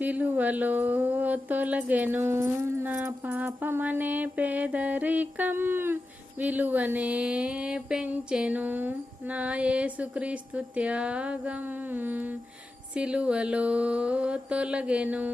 సిలువలో తొలగెను నా పాపమనే పేదరికం విలువనే పెంచెను. నా యేసుక్రీస్తు త్యాగం సిలువలో తొలగెను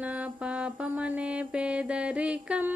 నా పాపమనే పేదరికం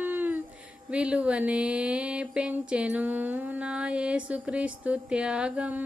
విలువనే పెంచెను. నా యేసుక్రీస్తు త్యాగం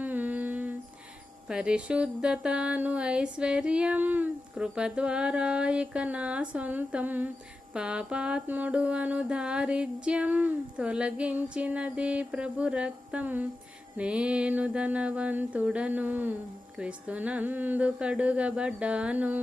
పరిశుద్ధతను ఐశ్వర్యం కృప ద్వారా ఇక నా సొంతం. పాపాత్ముడు అను దారిద్ర్యం తొలగించినది ప్రభు రక్తం. నేను ధనవంతుడను క్రీస్తునందు కడుగబడ్డాను.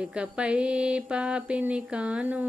ఇకపై పాపిని కాను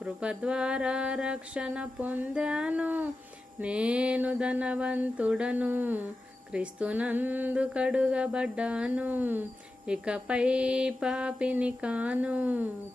కృప ద్వారా రక్షణ పొందాను. నేను ధనవంతుడను క్రీస్తునందు కడుగబడ్డాను ఇకపై పాపిని కాను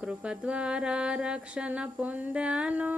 కృప ద్వారా రక్షణ పొందాను.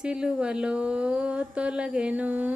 సిలువలో తొలగెను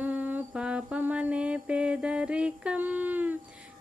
పాపమనే పేదరికం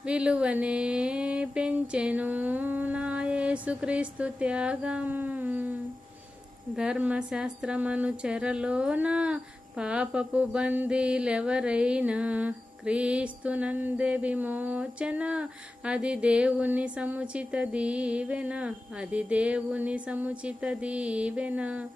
విలువనే పెంచెను నా యేసుక్రీస్తు త్యాగం. ధర్మశాస్త్రమను చెరలోన పాపపు బందీలెవరైనా క్రీస్తునందే విమోచన. అది దేవుని సముచిత దీవెన. అది దేవుని సముచిత దీవెన.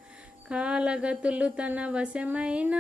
కాలగతులు తన వశమైన.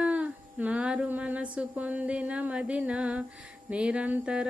మారు మనసు పొందిన మదిన. నిరంతర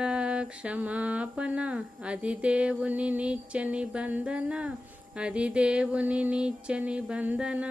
క్షమాపణ అది దేవుని నిత్య నిబంధన. అది దేవుని నిత్య నిబంధన.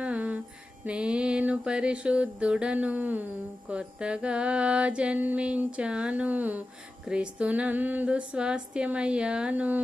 నేను పరిశుద్ధుడను కొత్తగా జన్మించాను క్రీస్తునందు స్వాస్థ్యమయ్యాను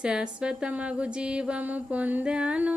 శాశ్వతమగు జీవము పొందాను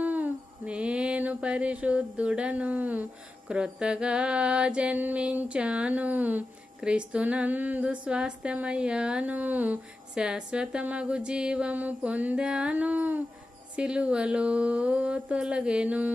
నేను పరిశుద్ధుడను క్రొత్తగా జన్మించాను క్రీస్తునందు స్వాస్థ్యమయ్యాను శాశ్వతమగు జీవము పొందాను సిలువలో తొలగెను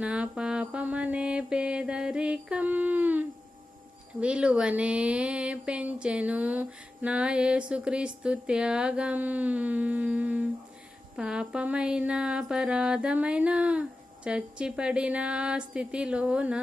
నా పాపమనే పేదరికం విలువనే పెంచెను నా యేసుక్రీస్తు త్యాగం. పాపమైన అపరాధమైన చచ్చిపడిన స్థితిలోన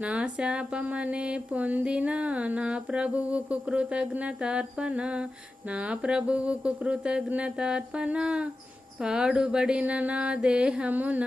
నా శాపమనే పొందిన నా ప్రభువుకు కృతజ్ఞతార్పణ నా ప్రభువుకు కృతజ్ఞతార్పణ పాడుబడిన నా దేహమున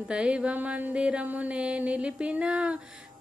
దైవ మందిరమునే నిలిపిన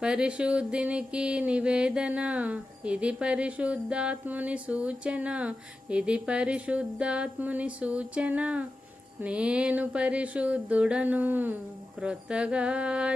పరిశుద్ధినికి నివేదన. ఇది పరిశుద్ధాత్ముని సూచన ఇది పరిశుద్ధాత్ముని సూచన. నేను పరిశుద్ధుడను క్రొత్తగా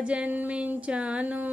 జన్మించాను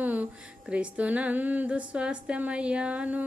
క్రీస్తునందు స్వాస్థ్యమయ్యాను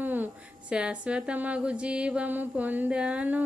శాశ్వతమగు జీవము పొందాను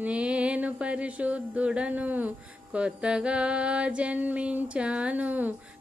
నేను పరిశుద్ధుడను కొత్తగా జన్మించాను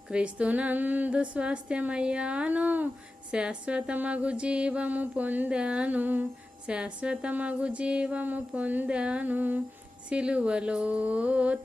క్రీస్తునందు స్వాస్థ్యమయ్యాను శాశ్వతమగు జీవము పొందాను శాశ్వతమగు జీవము పొందాను సిలువలో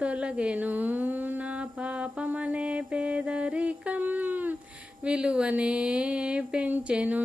తొలగెను నా పాపమనే పేదరికం. విలువనే పెంచెను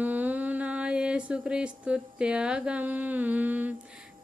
నా యేసుక్రీస్తు త్యాగం.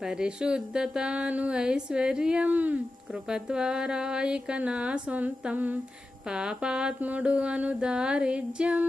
పరిశుద్ధతను ఐశ్వర్యం కృప ద్వారా ఇక నా సొంతం. పాపాత్ముడు అను దారిద్ర్యం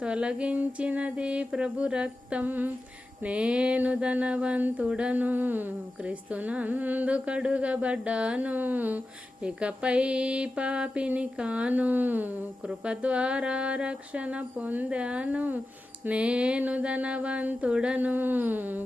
తొలగించినది ప్రభు రక్తం. నేను ధనవంతుడను క్రీస్తునందు కడుగబడ్డాను. ఇకపై పాపిని కాను కృప ద్వారా రక్షణ పొందాను. నేను ధనవంతుడను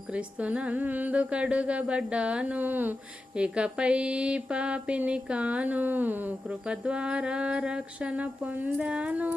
క్రీస్తునందు కడుగబడ్డాను. ఇకపై పాపిని కాను కృప ద్వారా రక్షణ పొందాను.